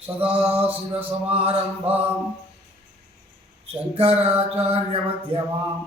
சதாசிவசமாரம்பாம் சங்கராச்சாரியமத்தியமாம்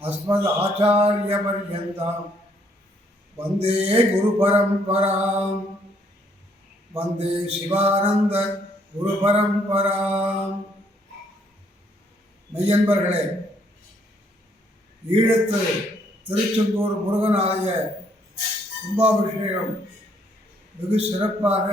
அஸ்மத் ஆச்சாரியபர்யந்தாம் வந்தே குரு பரம்பராம் வந்தே சிவானந்த குரு பரம்பராம் மெய்யன்பர்களே ஈழத்து திருச்செந்தூர் முருகன் ஆலய கும்பாபிஷேகம் வெகு சிறப்பாக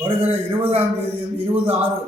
வருகிற இருபதாம் தேதி இருபது ஆறு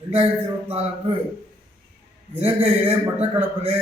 ரெண்டாயிரத்தி இருபத்தி நாலு அன்று இலங்கையிலே மட்டக்களப்பிலே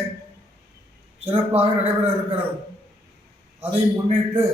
சிறப்பாக நடைபெற இருக்கிறது. அதை முன்னிட்டு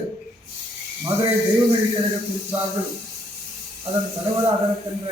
மதுரை தெய்வநெறி கழகத்தின் சார்பில் அதன் தலைவராக இருக்கின்ற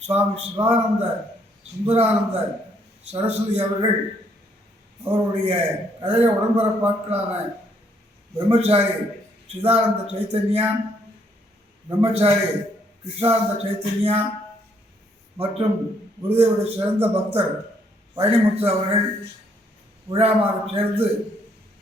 சுவாமி சிவானந்த சுந்தரானந்தர் சரஸ்வதி அவர்கள் அவருடைய கழக உடன்பரப்பாட்களான பிரம்மச்சாரி சிதானந்த சைத்தன்யா பிரம்மச்சாரி கிருஷ்ணானந்த சைத்தன்யா மற்றும் குருதேவருடைய சிறந்த பக்தர் பழனிமுத்து அவர்கள் விழாமாக சேர்ந்து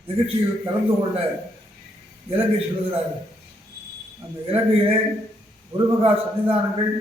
நிகழ்ச்சியில் கலந்து கொள்ள இலங்கை செல்கிறார்கள். அந்த இலங்கையிலே குருமகா சன்னிதானங்கள்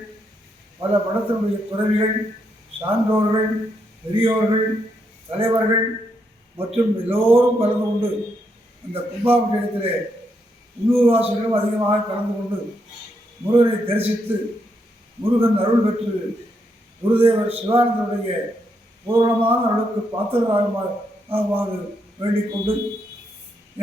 பல படத்தினுடைய துறவிகள் சான்றோர்கள் பெரியோர்கள் தலைவர்கள் மற்றும் எல்லோரும் கலந்து கொண்டு அந்த கும்பாபிஷேகத்திலே உள்ளூர்வாசிகளும் அதிகமாக கலந்து கொண்டு முருகனை தரிசித்து முருகன் அருள் பெற்று குருதேவர் சிவானந்தருடைய பூரணமான அருளுக்கு பாத்திரமாகுமாறு வேண்டிக் கொண்டு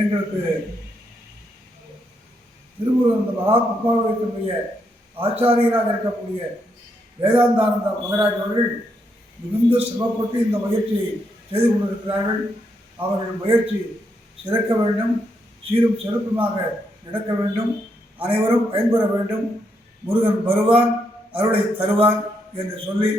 எங்களுக்கு திருமுருகன் அந்த மகா கும்பாபிஷேகத்தினுடைய ஆச்சாரியராக இருக்கக்கூடிய வேதாந்தானந்த மகராஜ் அவர்கள் மிகுந்த சிரமப்பட்டு இந்த முயற்சியை செய்து கொண்டிருக்கிறார்கள். அவர்கள் முயற்சி சிறக்க வேண்டும் சீரும் சிறப்புமாக நடக்க வேண்டும். அனைவரும் பயன்பெற வேண்டும். முருகன் வருவான் அருளை தருவான் என்று சொல்லி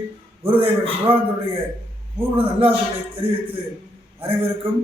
குருதேவர் சிவானந்தருடைய பூர்ண நல்லாசிரியை தெரிவித்து அனைவருக்கும்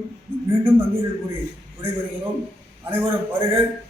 மீண்டும் நன்றிகள் கூறி விடைபெறுகிறோம். அனைவரும் வருக.